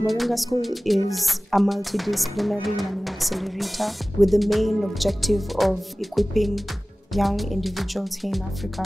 Moringa School is a multidisciplinary learning accelerator with the main objective of equipping young individuals here in Africa.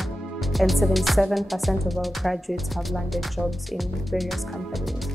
And 77% of our graduates have landed jobs in various companies.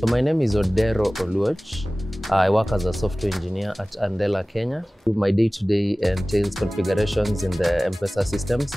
So my name is Odero Oluoch. I work as a software engineer at Andela, Kenya. My day-to-day -day entails configurations in the M-Pesa systems.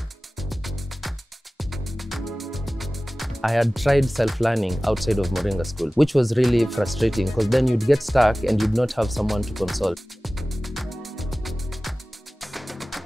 I had tried self-learning outside of Moringa School, which was really frustrating because then you'd get stuck and you'd not have someone to consult.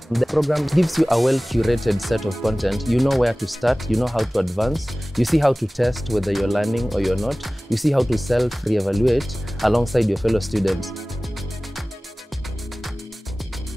The program gives you a well-curated set of content. You know where to start, you know how to advance, you see how to test whether you're learning or you're not, you see how to self-re-evaluate alongside your fellow students.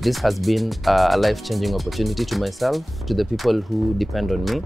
This has been a life-changing opportunity to myself, to the people who depend on me,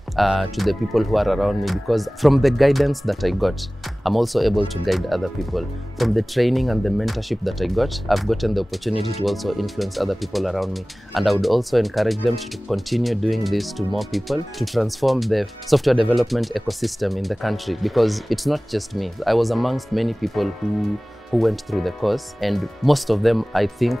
uh, to the people who are around me because from the guidance that I got, I'm also able to guide other people. From the training and the mentorship that I got, I've gotten the opportunity to also influence other people around me. And I would also encourage them to continue doing this to more people, to transform the software development ecosystem in the country because it's not just me. I was amongst many people who who went through the course and most of them I think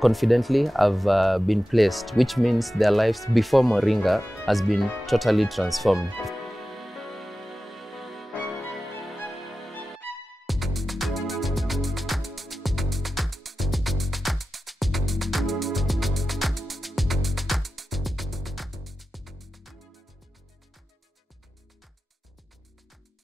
confidently have uh, been placed which means their lives before Moringa has been totally transformed.